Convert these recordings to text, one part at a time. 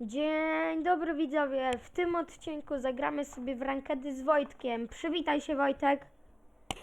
Dzień dobry widzowie, w tym odcinku zagramy sobie w rankedy z Wojtkiem. Przywitaj się Wojtek.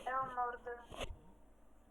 Ja mam mordę.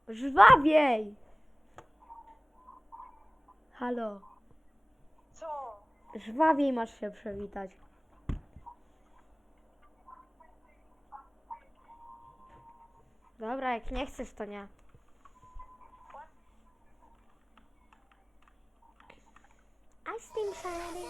Żwawiej! Halo, Co? żwawiej masz się przywitać. Dobra, jak nie chcesz to nie. Ice cream shiny.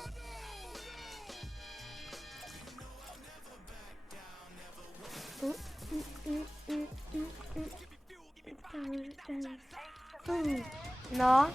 No.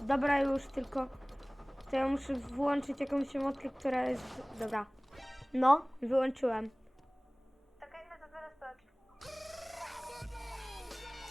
Dobra już, tylko to ja muszę włączyć jakąś emotkę, która jest... Dobra. No, wyłączyłem.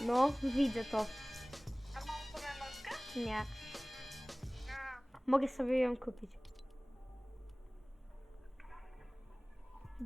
No, widzę to. Nie. Mogę sobie ją kupić.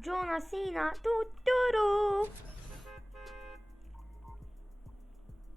Jonasina, tu, turu.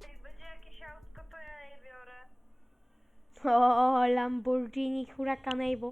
Jak będzie jakieś autko, to ja je biorę. O, Lamborghini Huracanable.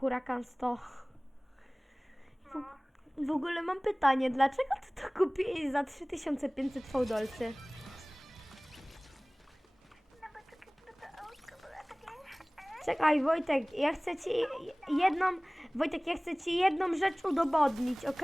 Huracan 100. No. W ogóle mam pytanie, dlaczego ty to kupiłeś za 3500 fałdolcy? Czekaj, Wojtek, ja chcę ci jedną. Wojtek, ja chcę ci jedną rzecz udowodnić, ok?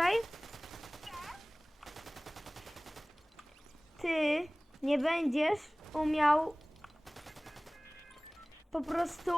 Ty nie będziesz umiał po prostu.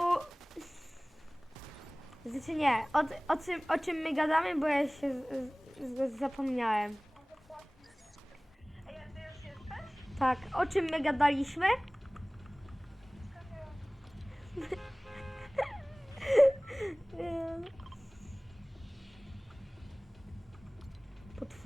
Znaczy nie, o, o, czym, o czym my gadamy, bo ja się z, z, zapomniałem. Tak, o czym my gadaliśmy?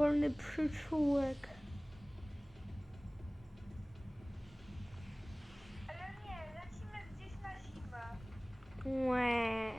Potworny przyczółek. Ale nie, lecimy gdzieś na zimę. Łe.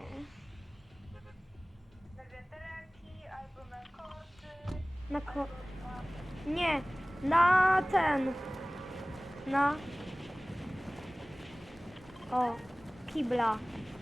Na wiatraki albo na koty. Na ko... Nie, na ten. Na... O, kibla.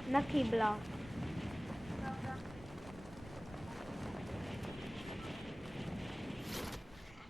Na kibla.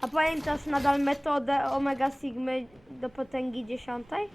A pamiętasz nadal metodę omega sigmy do potęgi dziesiątej?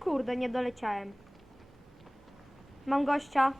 Kurde, nie doleciałem. Mam gościa.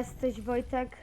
Jesteś, Wojtek?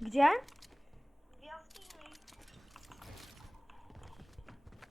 Gdzie? W jaskini.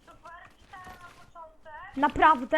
Super gitara na początek. Naprawdę?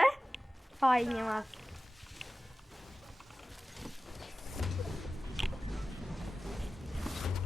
Fajnie masz.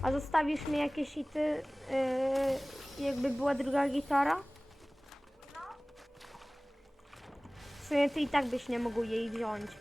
A zostawisz mi jakieś ity, yy, jakby była druga gitara? No. Sumie ty i tak byś nie mógł jej wziąć.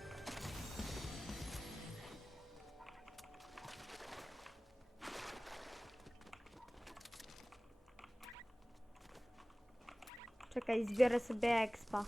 Czekaj, zbiorę sobie expa.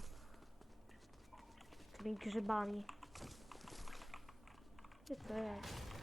Tymi grzybami. Gdzie to jest?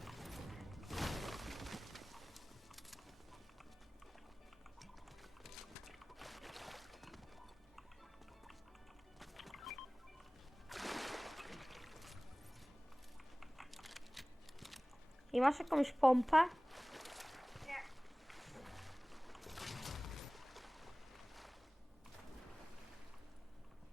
Masz jakąś pompę?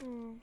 Hmm.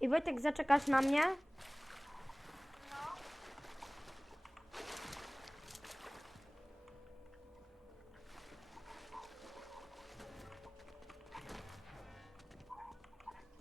I Wojtek, zaczekasz na mnie?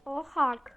No. O, hak.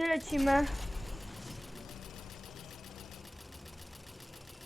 Gdzie lecimy?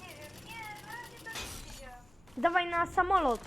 Nie wiem, nie, na razie to nie idzie. Dawaj na samolot.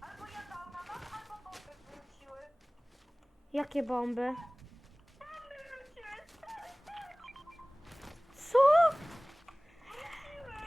Albo ja dam na albo bomby wróciły. Jakie bomby? Co?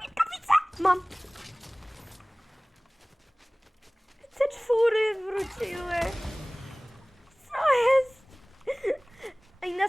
Rękawice! Mam. C4 wróciły. Co jest?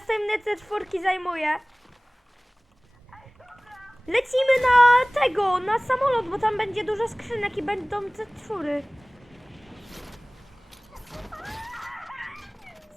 Następne C4 zajmuję. Ej, dobra. Lecimy na tego, na samolot, bo tam będzie dużo skrzynek i będą C4.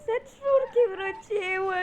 C4 wróciły.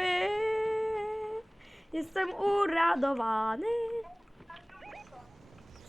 Jestem uradowany.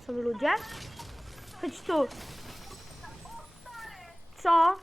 Są ludzie? Chodź tu. Co?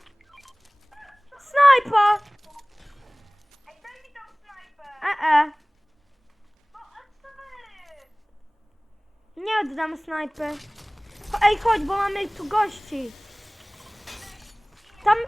Snajpa! Ej, daj mi tą snajpę. E, e. Nie oddam snajpy. Ej, chodź, bo mamy tu gości. Tam,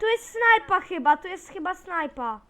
tu jest snajpa chyba, tu jest chyba snajpa.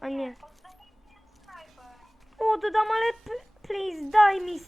A nie. O, dodam, ale please, daj mi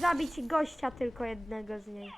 zabić gościa tylko jednego z niej.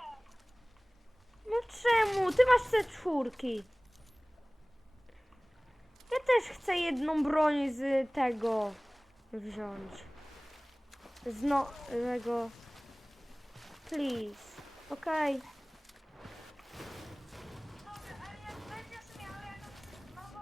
No czemu? Ty masz te czwórki. Ja też chcę jedną broń z tego wziąć. Z nowego. Please. Okej. Dobra, ale jak będziesz miał jakąś nową,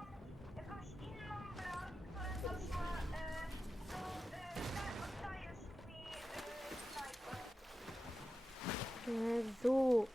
jakąś inną broń, która doszła, e, to e, da, oddajesz mi e, snajpę. Jezu.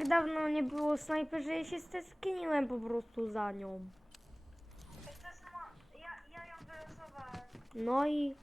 Tak dawno nie było snajpy, że ja się stęskniłem po prostu za nią. Ja ją wylosowałem. No i...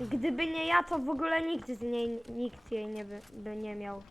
Gdyby nie ja, to w ogóle nikt z niej, nikt jej nie by, by nie miał.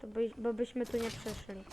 To by, bo byśmy tu nie przeszli.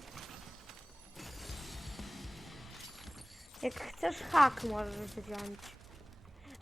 Jak chcesz hak możesz wziąć.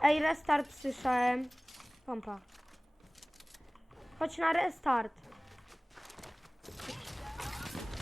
Ej, restart słyszałem. Pompa. Chodź na restart.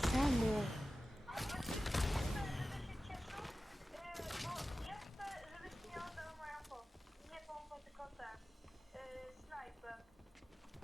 Czemu?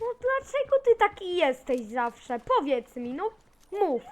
No dlaczego ty taki jesteś zawsze? Powiedz mi, no mów.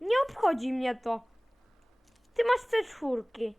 Nie obchodzi mnie to. Ty masz te czwórki.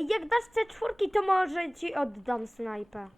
Jak dasz te czwórki, to może ci oddam snajpę.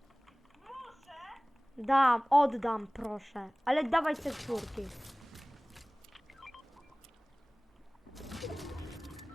Muszę? Dam, oddam, proszę. Ale dawaj te czwórki.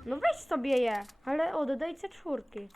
No weź sobie je, ale oddaj te czwórki.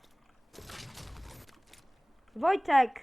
Wojtek!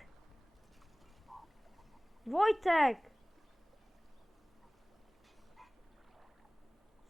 Wojtek!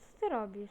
Co ty robisz?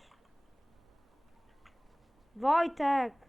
Wojtek!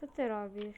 Co? Ty robisz?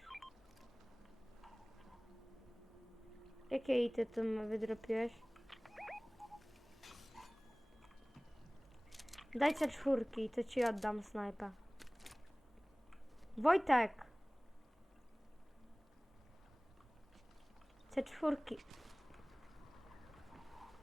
Jakie ity tam wydropiłeś? Daj te czwórki, to ci oddam snajpę. Wojtek! Te czwórki.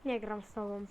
Nie gram z tobą.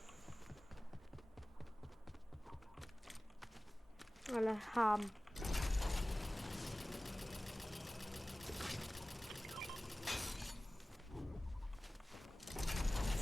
Ale ham.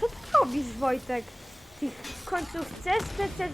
Co ty robisz, Wojtek? Ty w końcu chcesz te, te,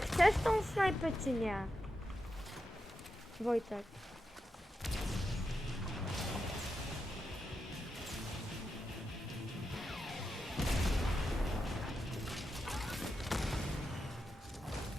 chcesz tą snajpę, czy nie? Wojtek.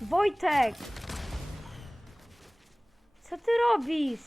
Wojtek! Co ty robisz?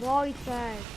Wojtek!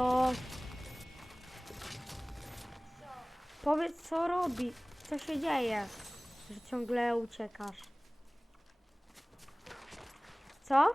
Halo! Powiedz co robi, co się dzieje, że ciągle uciekasz. Co?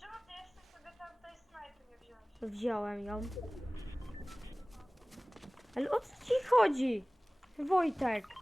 Czemu ty, jeszcze sobie tam tej snajpy nie? Wziąłem ją. Ale o co ci chodzi? Wojtek.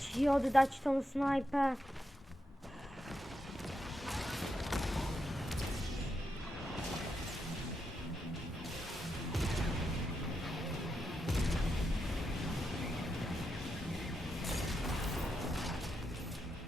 Ci oddać tą snajpę.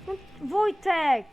No, Wojtek!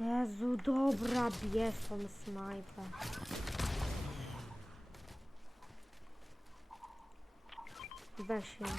Jezu, dobra, bierz tą snajpę. Weź ją tak.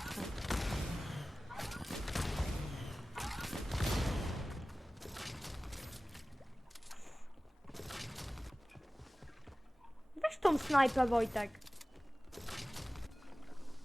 Weź tą snajpę, Wojtek.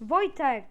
Wojtek!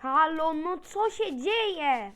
Halo, no co się dzieje?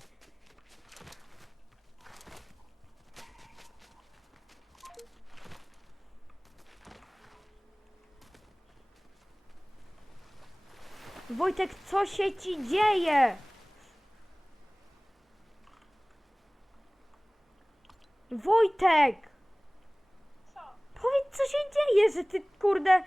Wojtek, co się ci dzieje? Wojtek! Co? Powiedz, co się dzieje, że ty, kurde,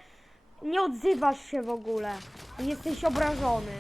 nie odzywasz się w ogóle. Jesteś obrażony.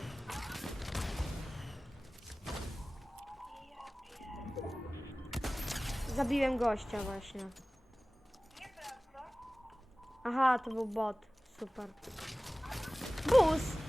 Zabiłem gościa właśnie. Aha, to był bot. Super. Bus!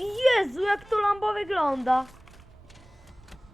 Jezu, jak to Lambo wygląda.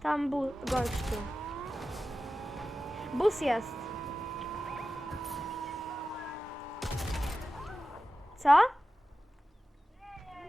Tam bu gościu. Bus jest. Co?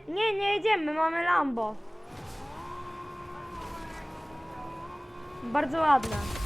Nie, nie jedziemy, mamy Lambo. Bardzo ładne.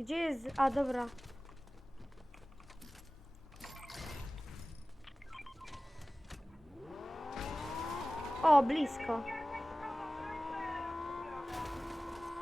Gdzie jest? A dobra. O, blisko.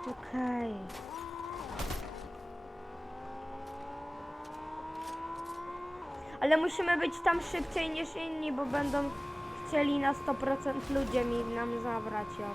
Okej. Ale musimy być tam szybciej niż inni, bo będą chcieli na 100% ludzie mi nam zabrać ją.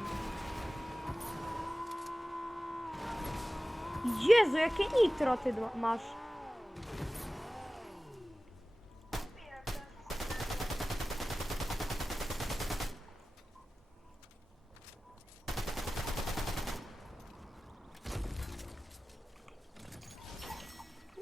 Jezu, jakie nitro ty masz.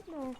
No.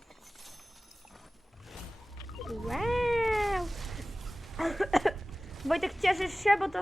Wojtek, cieszysz się, bo to.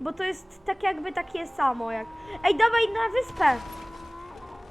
Bo to jest tak jakby takie samo jak... Ej, dawaj na wyspę!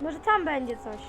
Może tam będzie coś.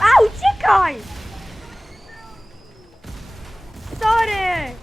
A, uciekaj! Sorry!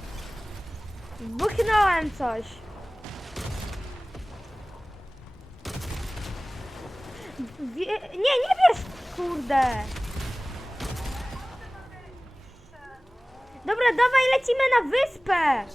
Buchnąłem coś. Wie... Nie, nie wiesz, kurde. Dobra, dawaj, lecimy na wyspę.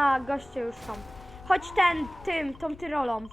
A, goście już są. Chodź ten, tym, tą tyrolą.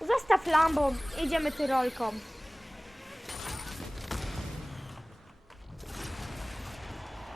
Zostaw Lambo, idziemy tyrolką.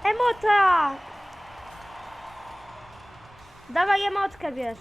Emota! Dawaj emotkę, wiesz.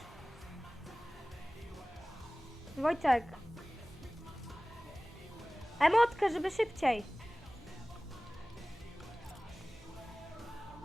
Wojtek. Emotkę, żeby szybciej.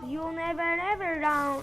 You never, never down?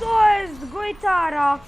Co jest? Gitara.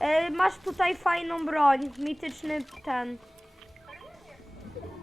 E, masz tutaj fajną broń. Mityczny ten.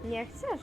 Nie chcesz?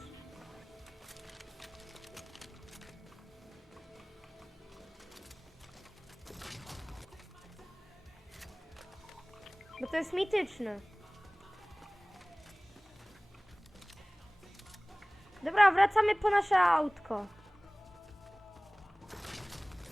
Bo to jest mityczny. Dobra, wracamy po nasze autko.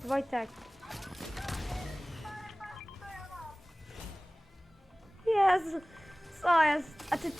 Wojtek. Jezu, co jest? A ty...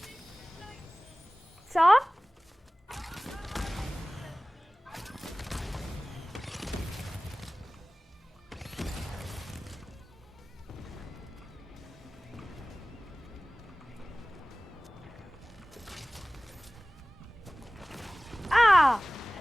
Co?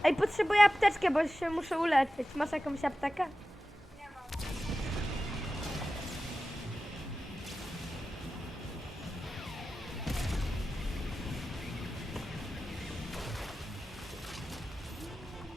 Ej, potrzebuję apteczkę, bo się muszę uleczyć. Masz jakąś aptekę?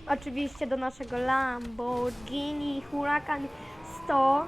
Oczywiście do naszego Lamborghini Huracan 100.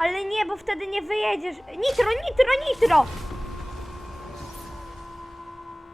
Ale nie, bo wtedy nie wyjedziesz. Nitro, nitro, nitro!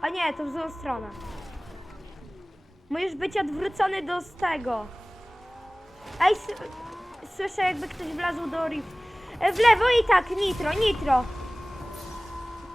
A nie, to w złą stronę. Musisz być odwrócony do tego. Ej, słyszę jakby ktoś wlazł do rift. E, W lewo i tak, nitro, nitro.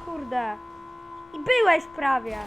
Kurde. I byłeś prawie.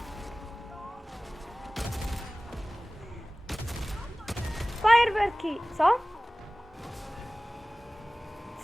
Fajerwerki. Co?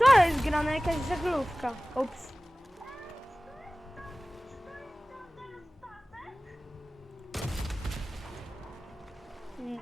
Co jest grana? Jakaś żaglówka. Ups. Nic.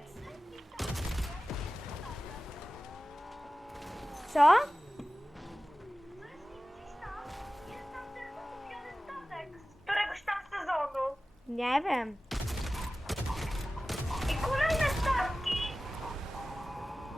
Co? Gdzieś tam jest tam ten kupiony statek z któregoś tam sezonu. Nie wiem. I kolejne statki.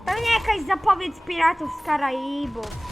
Pewnie jakaś zapowiedź piratów z Karaibów.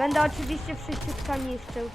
Będę oczywiście wszyściutko niszczył.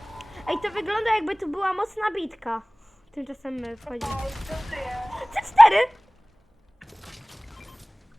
Ej, to wygląda jakby tu była mocna bitka. Tymczasem my wchodzimy. O, co ty jest? C4!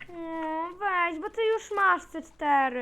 No, weź, bo ty już masz C4.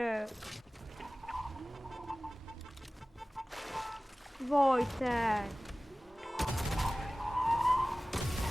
Wojtek.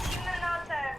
Lecimy na te.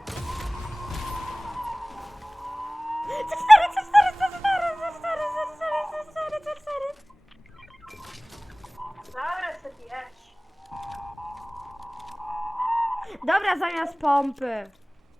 C4, C4, C4, Dobra, zamiast pompy.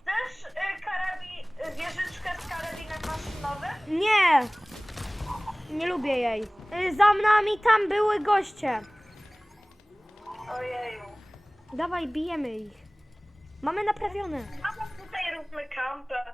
Chcesz y, karabi, y, wieżyczkę z karabinem maszynowym? Nie! Nie lubię jej. Y, Za nami tam były goście. Ojeju. Dawaj, bijemy ich. Mamy naprawione. A to tutaj róbmy kampę.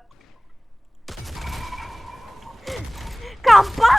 Kampa?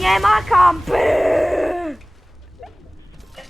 Nie ma kampy!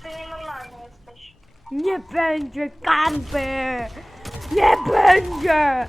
Jeszcze nie normalny jesteś. Nie będzie kampy! Nie będzie!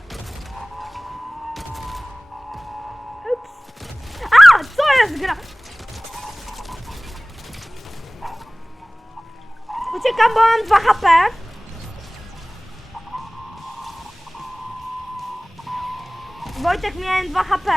Ups. A! Co jest gra? Uciekam, bo mam 2 HP. Wojtek, miałem 2 HP.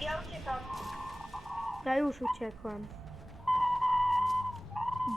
Ja uciekam. Ja już uciekłem.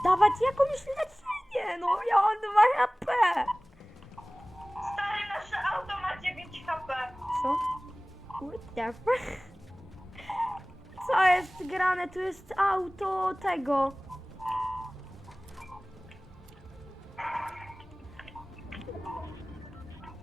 Dawać jakąś leczenie, no ja mam 2 HP. Stary, nasze auto ma 9 HP. Co? Fuck? Co jest grane? Tu jest auto tego.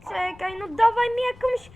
Czekaj, no dawaj mi jakąś...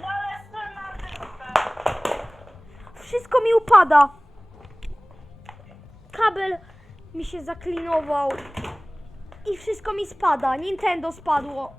No ale na wyspę? Wszystko mi upada. Kabel mi się zaklinował. I wszystko mi spada. Nintendo spadło.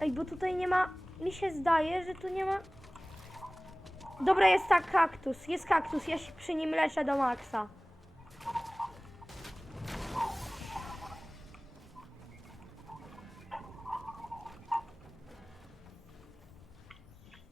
Ej, bo tutaj nie ma mi się zdaje, że tu nie ma... Dobra, jest tak kaktus, jest kaktus, ja się przy nim leczę do maksa.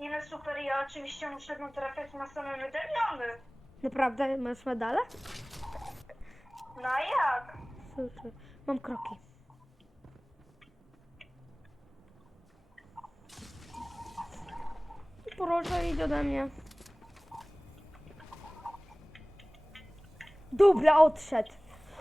Nie no super, ja oczywiście muszę no trafiać na same medaliony. Naprawdę, masz medale? No a jak? Super. Mam kroki. Proszę, idź ode mnie. Dobra, odszedł.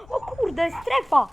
O kurde, strefa!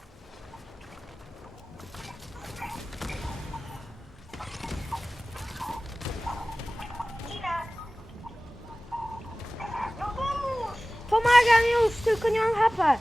Już, tylko nie mam HP.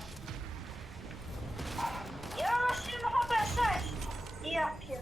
Ja mam 7 HP, 6! Ja pier...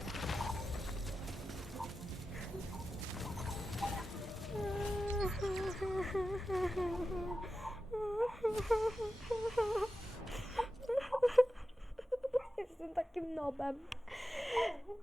Jestem takim nobem.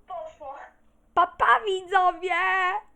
Poszło. Papa widzowie!